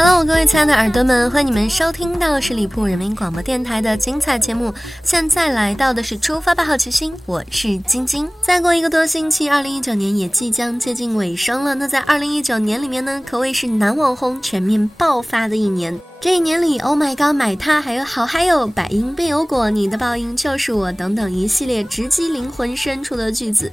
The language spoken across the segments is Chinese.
Hello，各位亲爱的耳朵们，欢迎你们收听到十里铺人民广播电台的精彩节目。现在来到的是出发吧，好奇心，我是晶晶。再过一个多星期，二零一九年也即将接近尾声了。那在二零一九年里面呢，可谓是男网红全面爆发的一年。这一年里，Oh my god，买它，还有好嗨哟，百因必有果，你的报应就是我，等等一系列直击灵魂深处的句子，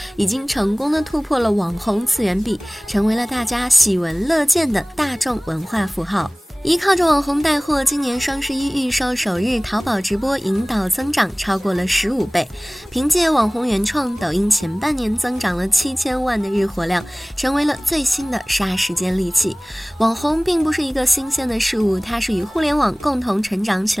已经成功的突破了网红次元壁，成为了大家喜闻乐见的大众文化符号。依靠着网红带货，今年双十一预售首日，淘宝直播引导增长超过了十五倍。凭借网红原创，抖音前半年增长了七千万的日活量，成为了最新的杀时间利器。网红并不是一个新鲜的事物，它是与互联网共同成长起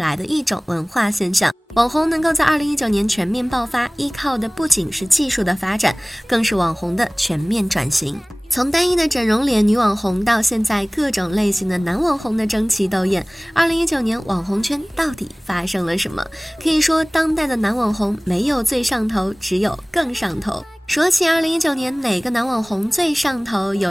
来的一种文化现象。网红能够在二零一九年全面爆发，依靠的不仅是技术的发展，更是网红的全面转型。从单一的整容脸女网红到现在各种类型的男网红的争奇斗艳，二零一九年网红圈到底发生了什么？可以说，当代的男网红没有最上头，只有更上头。说起二零一九年哪个男网红最上头，有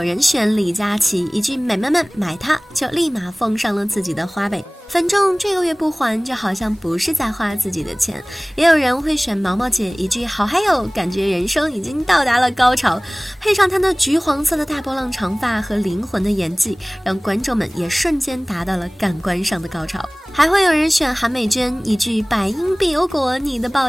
人选李佳琦，一句“美眉们买它”就立马奉上了自己的花呗。反正这个月不还，就好像不是在花自己的钱。也有人会选毛毛姐一句“好嗨哟”，感觉人生已经到达了高潮。配上她那橘黄色的大波浪长发和灵魂的演技，让观众们也瞬间达到了感官上的高潮。还会有人选韩美娟一句“百因必有果，你的报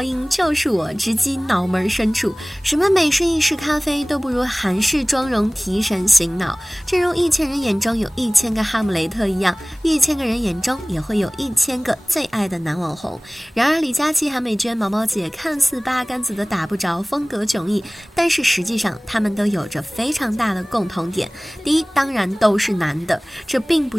应就是我”，直击脑门深处。什么美式、意式咖啡都不如韩式妆容提神醒脑。正如一千人眼中有一千个哈姆雷特一样，一千个人眼中。也会有一千个最爱的男网红。然而，李佳琦、韩美娟、毛毛姐看似八竿子的打不着，风格迥异，但是实际上他们都有着非常大的共同点。第一，当然都是男的，这并不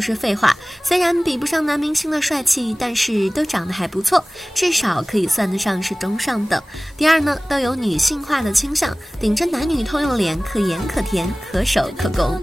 是废话。虽然比不上男明星的帅帅气，但是都长得还不错，至少可以算得上是中上等。第二呢，都有女性化的倾向，顶着男女通用脸，可盐可甜，可守可攻。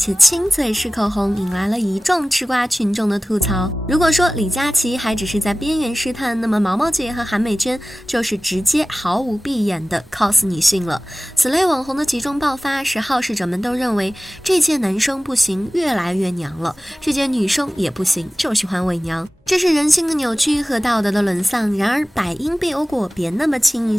且亲嘴式口红，引来了一众吃瓜群众的吐槽。如果说李佳琦还只是在边缘试探，那么毛毛姐和韩美娟就是直接毫无闭眼的 cos 女性了。此类网红的集中爆发，使好事者们都认为这届男生不行，越来越娘了；这届女生也不行，就喜欢伪娘。这是人性的扭曲和道德的沦丧。然而百因必有果，别那么轻易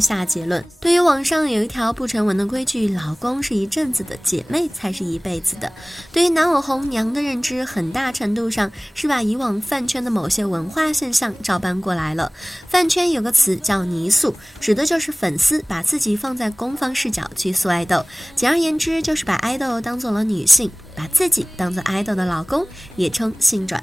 下结论。对于网上有一条不成文的规矩，老公是一阵子的，姐妹才是一辈子的。对于男网红娘的认知，很大程度上是把以往饭圈的某些文化现象照搬过来了。饭圈有个词叫“泥塑”，指的就是粉丝把自己放在攻方视角去塑爱豆。简而言之，就是把爱豆当做了女性。把自己当做 idol 的老公，也称性转。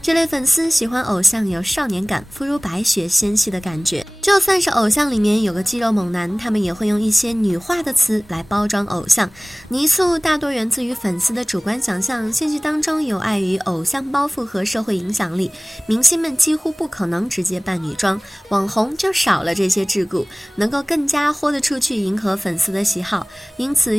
这类粉丝喜欢偶像有少年感、肤如白雪纤细的感觉。就算是偶像里面有个肌肉猛男，他们也会用一些女化的词来包装偶像。泥塑大多源自于粉丝的主观想象，现实当中有碍于偶像包袱和社会影响力，明星们几乎不可能直接扮女装，网红就少了这些桎梏，能够更加豁得出去迎合粉丝的喜好。因此，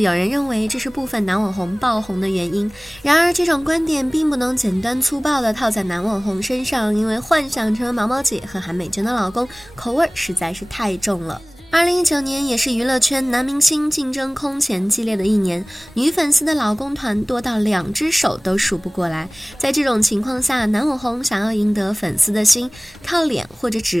有人认为这是部分男网红爆红的原因。然而，这种观点并不能简单粗暴地套在男网红身上，因为幻想成为毛毛姐和韩美娟的老公，口味实在是太重了。二零一九年也是娱乐圈男明星竞争空前激烈的一年，女粉丝的老公团多到两只手都数不过来。在这种情况下，男网红想要赢得粉丝的心，靠脸或者只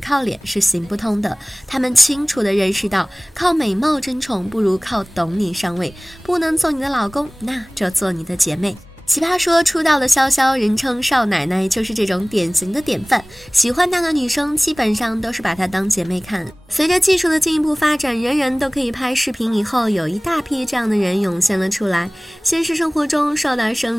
靠脸是行不通的。他们清楚地认识到，靠美貌争宠不如靠懂你上位。不能做你的老公，那就做你的姐妹。奇葩说出道的潇潇，人称少奶奶，就是这种典型的典范。喜欢她的女生基本上都是把她当姐妹看。随着技术的进一步发展，人人都可以拍视频以后，有一大批这样的人涌现了出来。现实生活中受到生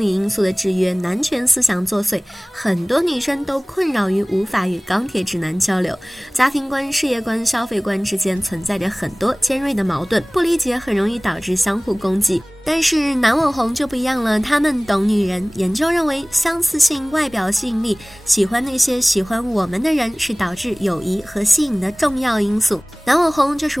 理因素的制约，男权思想作祟，很多女生都困扰于无法与钢铁直男交流。家庭观、事业观、消费观之间存在着很多尖锐的矛盾，不理解很容易导致相互攻击。但是男网红就不一样了，他们懂女人。研究认为，相似性、外表吸引力，喜欢那些喜欢我们的人，是导致友谊和吸引的重要因素。男网红就是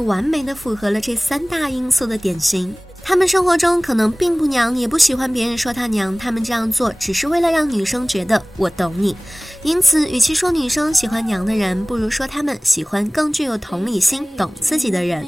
完美的符合了这三大因素的典型。他们生活中可能并不娘，也不喜欢别人说他娘，他们这样做只是为了让女生觉得我懂你。因此，与其说女生喜欢娘的人，不如说他们喜欢更具有同理心、懂自己的人。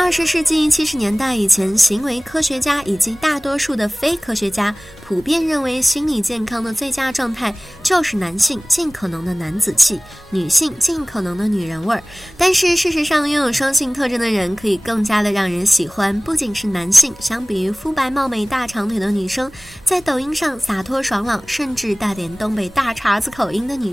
二十世纪七十年代以前，行为科学家以及大多数的非科学家普遍认为，心理健康的最佳状态就是男性尽可能的男子气，女性尽可能的女人味儿。但是事实上，拥有双性特征的人可以更加的让人喜欢。不仅是男性，相比于肤白貌美、大长腿的女生，在抖音上洒脱爽朗，甚至带点东北大碴子口音的女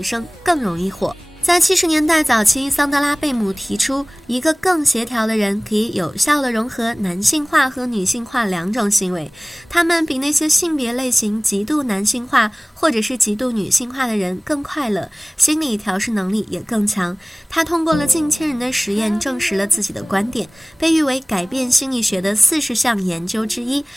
生更容易火。在七十年代早期，桑德拉贝姆提出，一个更协调的人可以有效地融合男性化和女性化两种行为，他们比那些性别类型极度男性化或者是极度女性化的人更快乐，心理调试能力也更强。他通过了近千人的实验，证实了自己的观点，被誉为改变心理学的四十项研究之一。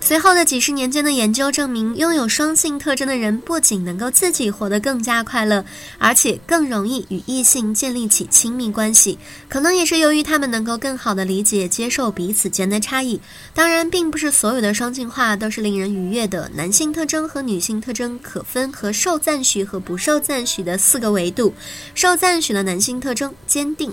随后的几十年间的研究证明，拥有双性特征的人不仅能够自己活得更加快乐，而且更容易与异性建立起亲密关系，可能也是由于他们能够更好地理解、接受彼此间的差异。当然，并不是所有的双性化都是令人愉悦的。男性特征和女性特征可分和受赞许和不受赞许的四个维度。受赞许的男性特征：坚定、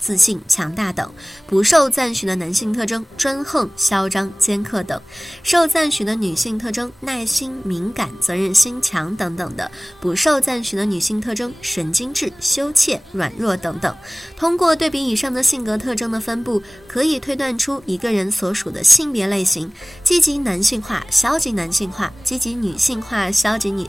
自信、强大等；不受赞许的男性特征：专横、嚣张、尖刻等；受赞许的女性特征：耐心、敏感、责任心强等等的；不受赞许的女性特征：神经质、羞怯。软弱等等，通过对比以上的性格特征的分布，可以推断出一个人所属的性别类型：积极男性化、消极男性化、积极女性化、消极女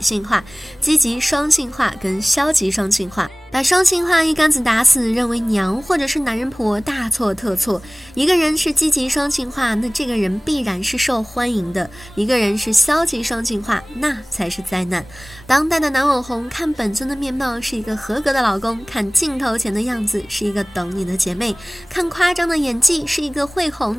性化、积极双性化跟消极双性化。把双性化一竿子打死，认为娘或者是男人婆大错特错。一个人是积极双性化，那这个人必然是受欢迎的；一个人是消极双性化，那才是灾难。当代的男网红看本尊的面貌是一个合格的老公，看镜头前的样子是一个懂你的姐妹，看夸张的演技是一个会哄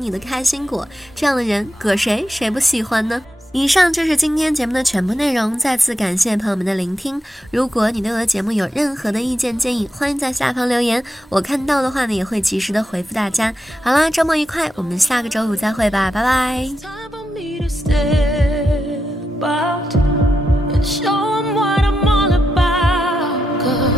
你的开心果。这样的人，搁谁谁不喜欢呢？以上就是今天节目的全部内容，再次感谢朋友们的聆听。如果你对我的节目有任何的意见建议，欢迎在下方留言，我看到的话呢也会及时的回复大家。好啦，周末愉快，我们下个周五再会吧，拜拜。